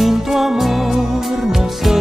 Sin tu amor no sé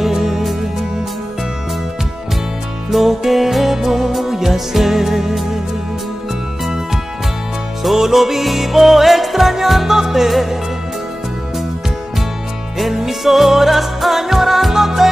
lo que voy a hacer. Solo vivo extrañándote en mis horas añorándote.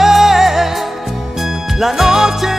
La noche,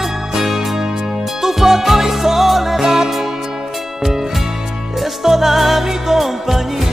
tu foto y soledad es toda mi compañía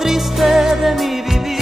triste de mi vivir.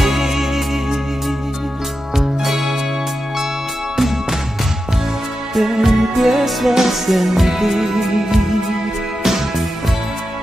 Te empiezo a sentir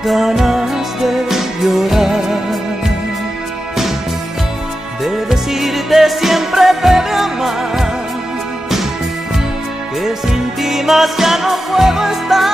ganas de llorar, de decirte siempre te de amar, que sin ti más ya no puedo estar,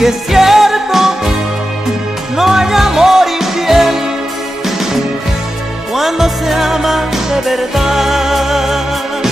que es cierto, no hay amor infiel cuando se ama de verdad.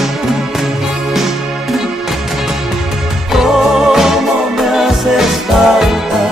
¿Cómo me haces falta?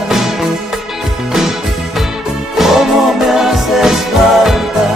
¿Cómo me haces falta?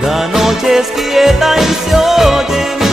La noche es quieta y se oye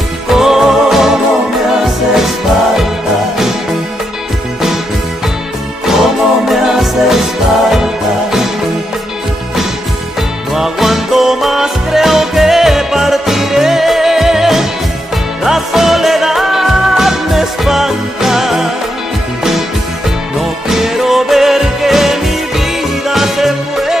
No quiero ver que mi vida se fue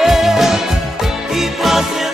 y pasé